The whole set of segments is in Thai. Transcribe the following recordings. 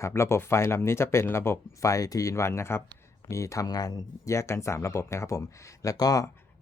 ครับระบบไฟลำนี้จะเป็นระบบไฟ T in 1นะครับ มีทำงานแยกกัน 3 ระบบนะครับผม แล้วก็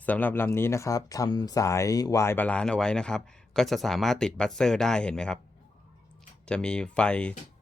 สำหรับลำนี้นะครับทำสาย Y บาลานซ์เอาไว้นะครับ ก็จะสามารถติดบัสเซอร์ได้เห็นไหมครับ จะมีไฟ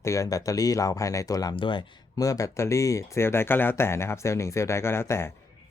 เตือนแบตเตอรี่เราภายในตัวลำด้วย เมื่อแบตเตอรี่เซลล์ใดก็แล้วแต่นะครับ เซลล์หนึ่งเซลล์ใดก็แล้วแต่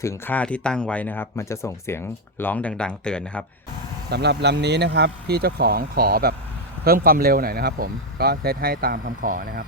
ถึงค่าที่ตั้งไว้นะครับ มันจะส่งเสียงร้องดัง ๆ เตือนนะครับสำหรับลำนี้นะครับพี่เจ้าของขอแบบเพิ่มความเร็วหน่อยนะครับผมก็เซตให้ตามคำขอนะครับ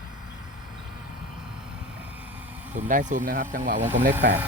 ซูมได้ซูมนะครับ จังหวะวงกลมเลขแปด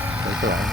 สวยๆ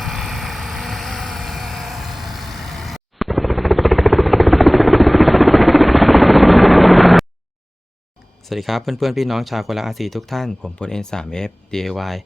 สวัสดีครับเพื่อนๆพี่น้องชาวคนละอาซีทุกท่าน ผมพล N3F DIY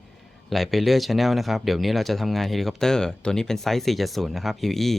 ไหลไปเรื่อยชาแนลนะครับเดี๋ยวนี้เราจะทำงานเฮลิคอปเตอร์ ตัวนี้เป็นไซส์ 4.0 นะครับ HUE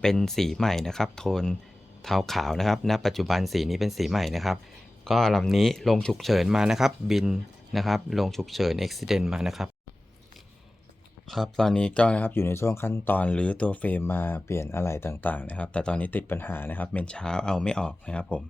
เป็นสีใหม่นะครับ โทนเทาขาวนะครับณปัจจุบันสีนี้เป็นสีใหม่นะครับ ก็ลำนี้ลงฉุกเฉินมานะครับ บินนะครับ ลงฉุกเฉินอุบิเหตุมานะครับ ครับตอนนี้ก็นะครับอยู่ในช่วงขั้นตอนรื้อตัวเฟรมมาเปลี่ยนอะไหล่ต่างๆนะครับ แต่ตอนนี้ติดปัญหานะครับเมนชาร์ปเอาไม่ออกนะครับผม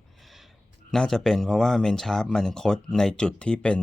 น่าจะเป็นเพราะว่าเมนชาร์ปมันคดในจุดที่เป็น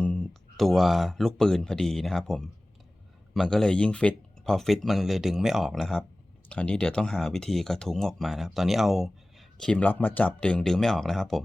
ตัวลูกปืนพอดีนะครับผมมันก็เลยยิ่งฟิตพอฟิตมันเลยดึงไม่ออกนะครับคราวนี้เดี๋ยวต้องหาวิธีกระทุ้งออกมานะครับ ตอนนี้เอาครีมล็อกมาจับดึงดึงไม่ออกนะครับผม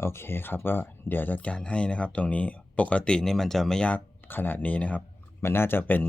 โอเคครับก็เดี๋ยวจัดการให้นะครับ ตรงนี้ปกตินี่มันจะไม่ยากขนาดนี้นะครับ มันน่าจะเป็น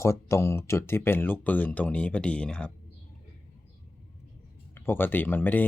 คดตรงจุดที่เป็นลูกปืนตรงนี้พอดีนะครับ ปกติมันไม่ได้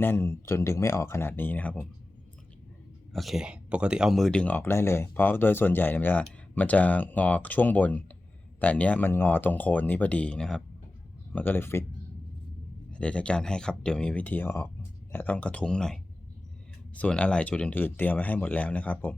แน่นจนดึงไม่ออกขนาดนี้นะครับผมโอเค ปกติเอามือดึงออกได้เลย เพราะโดยส่วนใหญ่เนี่ยมันจะมันจะงอช่วงบน แต่เนี้ยมันงอตรงโคนนี้พอดีนะครับ มันก็เลยฟิต เดี๋ยวจัดการให้ครับ เดี๋ยวมีวิธีเอาออก แต่ต้องกระทุ้งหน่อย ส่วนอะไหล่จุดอื่นๆ เตรียมไว้ให้หมดแล้วนะครับผม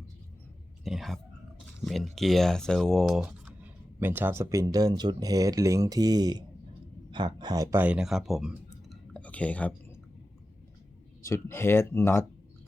นี่ครับ เมนเกียร์เซอร์โวเมนชาร์ปสปินเดิลชุดเฮดลิงก์ที่หักหายไปนะครับผม โอเคครับ ชุดเฮดน็อต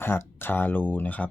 หักคารูนะครับ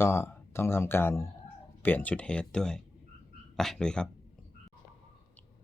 ก็ต้องทำการเปลี่ยนชุดเฮดด้วยไปเลยครับ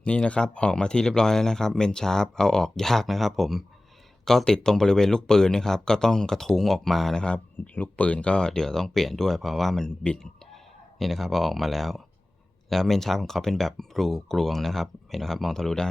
นี่นะครับออกมาที่เรียบร้อยแล้วนะครับเมนชาร์ปเอาออกยากนะครับผมก็ติดตรงบริเวณลูกปืนนะครับ ก็ต้องกระทุ้งออกมานะครับ ลูกปืนก็เดี๋ยวต้องเปลี่ยนด้วยเพราะว่ามันบิด นี่นะครับเอาออกมาแล้ว แล้วเมนชาร์ปของเขาเป็นแบบรูกลวงนะครับเห็นนะครับมองทะลุได้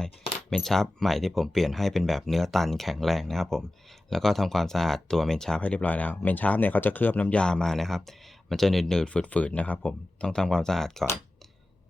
เมนชาร์ปใหม่ที่ผมเปลี่ยนให้เป็นแบบเนื้อตันแข็งแรงนะครับผมแล้วก็ทำความสะอาดตัวเมนชาร์ปให้เรียบร้อยแล้วเมนชาร์ปเนี่ยเขาจะเคลือบน้ำยามานะครับมันจะหนืดๆฝืดๆนะครับผมต้องทำความสะอาดก่อน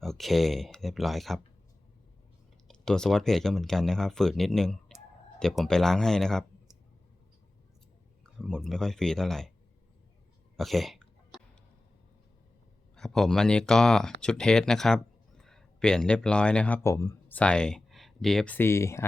โอเค เรียบร้อยครับ ตัวสวอตเพจก็เหมือนกันนะครับ ฝืดนิดนึง เดี๋ยวผมไปล้างให้นะครับ หมุนไม่ค่อยฟรีเท่าไหร่ โอเค ครับผมอันนี้ก็ชุดเทสนะครับ เปลี่ยนเรียบร้อยนะครับผมใส่ DFC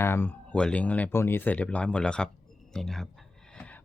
arm หัวลิงก์อะไรพวกนี้เสร็จเรียบร้อยหมดแล้วครับนี่นะครับ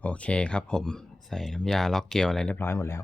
โอเคครับผมใส่น้ำยาล็อกเกลียวอะไรเรียบร้อยหมดแล้ว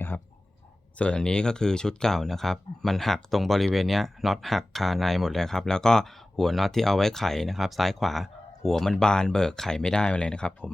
นะครับ ส่วนอันนี้ก็คือชุดเก่านะครับ มันหักตรงบริเวณเนี้ยน็อตหักคาในหมดเลยครับ แล้วก็หัวน็อตที่เอาไว้ไขนะครับ ซ้ายขวาหัวมันบานเบิกไขไม่ได้เลยนะครับ ผม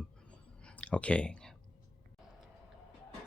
โอเค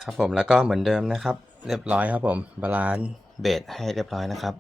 ครับผมแล้วก็เหมือนเดิมนะครับ เรียบร้อยครับผมบาลานซ์เบสให้เรียบร้อยนะครับ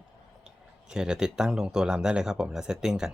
โอเคเดี๋ยวติดตั้งลงตัวลำได้เลยครับผมแล้วเซตติ้งกัน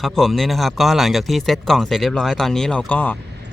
ครับผมนี่นะครับก็หลังจากที่เซตกล่องเสร็จเรียบร้อยตอนนี้เราก็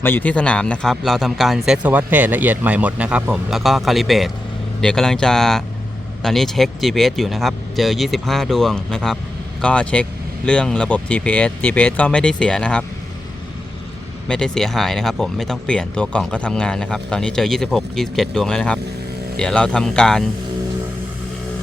มาอยู่ที่สนามนะครับ เราทำการเซตสวัสดเพจละเอียดใหม่หมดนะครับผมแล้วก็คาลิเบตเดี๋ยวกำลังจะตอนนี้เช็ค GPS อยู่นะครับ เจอ 25 ดวงนะครับ ก็เช็คเรื่องระบบ GPS GPS ก็ไม่ได้เสียนะครับ ไม่ได้เสียหายนะครับ ผมไม่ต้องเปลี่ยนตัวกล่องก็ทำงานนะครับ ตอนนี้เจอ 26 27 ดวงแล้วนะครับ เดี๋ยวเราทำการ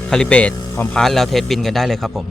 คาลิเบตคอมพาสแล้วเทสบินกันได้เลยครับผม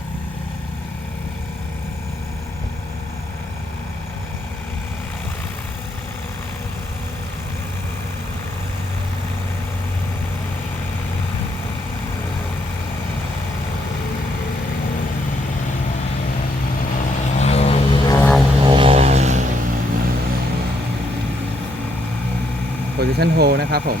position hold นะครับผม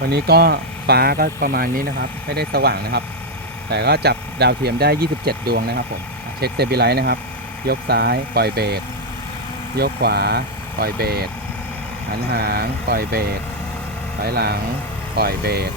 วันนี้ก็ฟ้าก็ประมาณนี้นะครับ ไม่ได้สว่างนะครับ แต่ก็จับดาวเทียมได้ 27 ดวงนะครับผม เช็คเซบิไลท์นะครับ ยกซ้ายปล่อยเบรกยกขวาปล่อยเบรกหันหางปล่อยเบรกถอยหลังปล่อยเบรก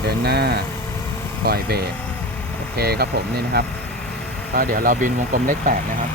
เดินหน้าปล่อยเบรกโอเคครับผมนี่นะครับก็เดี๋ยวเราบินวงกลมเลขแปดนะครับ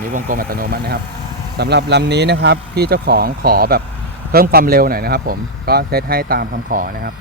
นี่วงกลมอัตโนมัตินะครับสำหรับลำนี้นะครับพี่เจ้าของขอแบบเพิ่มความเร็วหน่อยนะครับ ผมก็เซตให้ตามคำขอนะครับ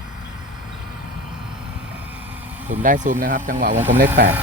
ซูมได้ซูมนะครับ จังหวะวงกลมเลขแปด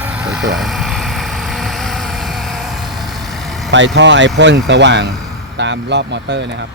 สวยๆไฟท่อไอพ่นสว่างตามรอบมอเตอร์นะครับ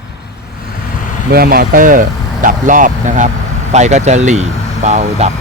เมื่อมอเตอร์ดับรอบนะครับ ไฟก็จะหลีเบาดับ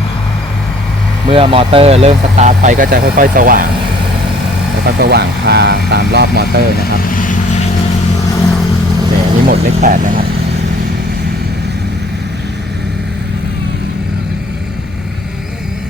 เมื่อมอเตอร์เริ่มสตาร์ทไฟก็จะค่อย ๆ สว่าง แล้วก็สว่างพาตามรอบมอเตอร์นะครับโอเคอันนี่หมดเลขแปดนะครับ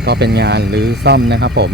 ก็เป็นงานหรือซ่อมนะครับผม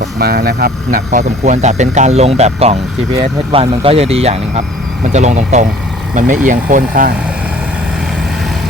ตกมานะครับ หนักพอสมควรแต่เป็นการลงแบบกล่อง GPS H1 มันก็จะดีอย่างหนึ่งครับ มันจะลงตรงๆ มันไม่เอียงโค่นข้าง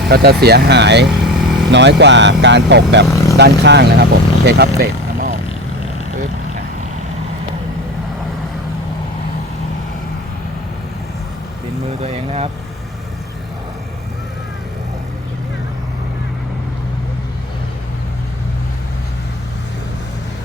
ก็จะเสียหาย น้อยกว่าการตกแบบด้านข้างนะครับผมโอเคครับเบรกทำออกปึ๊บอะบินมือตัวเองนะครับ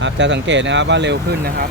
ครับจะสังเกตนะครับว่าเร็วขึ้นนะครับ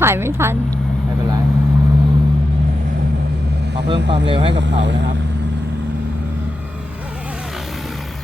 ถ่ายไม่ทัน ไม่เป็นไรมาเพิ่มความเร็วให้กับเขานะครับ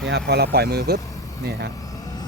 นี่ครับ พอเราปล่อยมือปุ๊บ นี่ครับ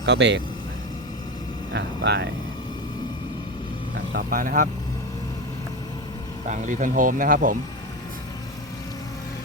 ก็เบรก อะไปต่อไปนะครับสั่งรีเทิร์นโฮมนะครับผม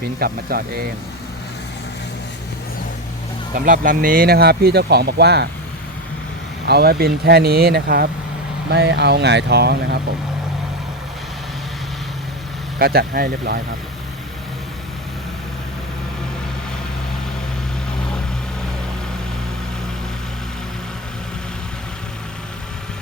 บินกลับมาจอดเองสำหรับลำนี้นะครับ พี่เจ้าของบอกว่า เอาไว้บินแค่นี้นะครับ ไม่เอาหงายท้องนะครับผม ก็จัดให้เรียบร้อยครับ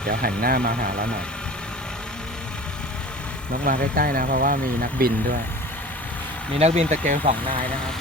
เดี๋ยวหันหน้ามาหาเราหน่อยนกมาใกล้ๆนะ เพราะว่ามีนักบินด้วย มีนักบินตะเกียงสองนายนะครับ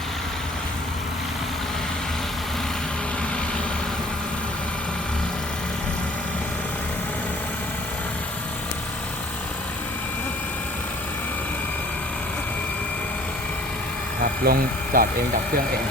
ครับ ลงจอดเองดับเครื่องเอง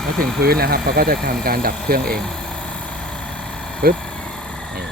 เมื่อถึงพื้นนะครับเขาก็จะทำการดับเครื่องเองปึ๊บนี่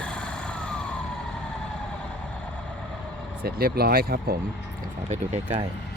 เสร็จเรียบร้อยครับผมเดี๋ยวขอไปดูใกล้ๆ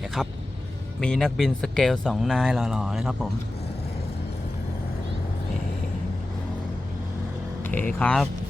นี่ยครับ มีนักบินสเกลสองนายหล่อๆเลยครับผมโอเคครับ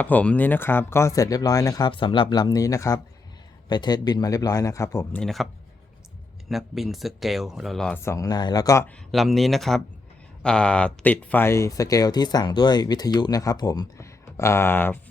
ครับผมนี่นะครับก็เสร็จเรียบร้อยนะครับสำหรับลำนี้นะครับ ไปเทสบินมาเรียบร้อยนะครับ ผมนี่นะครับ นักบินสเกลหล่อๆสองนาย แล้วก็ลำนี้นะครับติดไฟสเกลที่สั่งด้วยวิทยุนะครับ ผม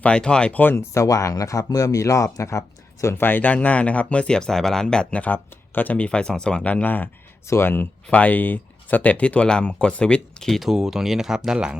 ไฟท่อไอพ่นสว่างนะครับ เมื่อมีรอบนะครับ ส่วนไฟด้านหน้านะครับ เมื่อเสียบสายบาลานซ์แบตนะครับ ก็จะมีไฟส่องสว่างด้านหน้า ส่วนไฟสเต็ปที่ตัวลำกดสวิตช์คีย์ทูตรงนี้นะครับ ด้านหลัง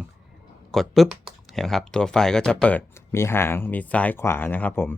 กดปุ๊บเห็นครับ ตัวไฟก็จะเปิด มีหางมีซ้ายขวานะครับผม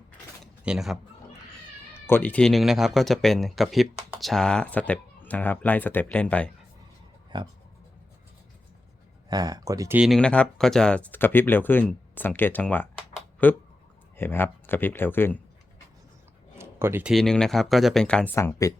นี่นะครับ กดอีกทีนึงนะครับ ก็จะเป็นกระพริบช้าสเต็ปนะครับ ไล่สเต็ปเล่นไปครับอ่ากดอีกทีนึงนะครับ ก็จะกระพริบเร็วขึ้น สังเกตจังหวะปึ๊บเห็นไหมครับกระพริบเร็วขึ้น กดอีกทีนึงนะครับ ก็จะเป็นการสั่งปิด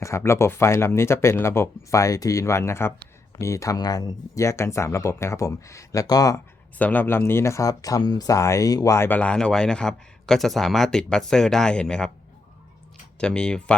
นะครับ ระบบไฟลำนี้จะเป็นระบบไฟ t in 1นะครับ มีทำงานแยกกัน 3 ระบบนะครับผม แล้วก็ สำหรับลำนี้นะครับทำสาย Y บาลานซ์เอาไว้นะครับ ก็จะสามารถติดบัสเซอร์ได้เห็นไหมครับ จะมีไฟ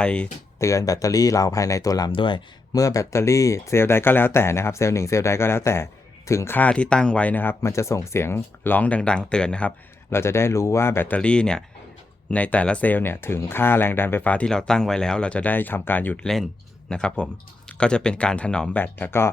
เตือนแบตเตอรี่เราภายในตัวลำด้วย เมื่อแบตเตอรี่เซลล์ใดก็แล้วแต่นะครับ เซลล์หนึ่งเซลล์ใดก็แล้วแต่ถึงค่าที่ตั้งไว้นะครับ มันจะส่งเสียงร้องดัง ๆ เตือนนะครับ เราจะได้รู้ว่าแบตเตอรี่เนี่ยในแต่ละเซลล์เนี่ยถึงค่าแรงดันไฟฟ้าที่เราตั้งไว้แล้ว เราจะได้ทำการหยุดเล่นนะครับผมก็จะเป็นการถนอมแบตแล้วก็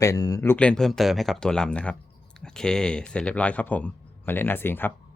เป็นลูกเล่นเพิ่มเติมให้กับตัวลำนะครับ โอเค เสร็จเรียบร้อยครับผมมาเล่นอาเซียนครับ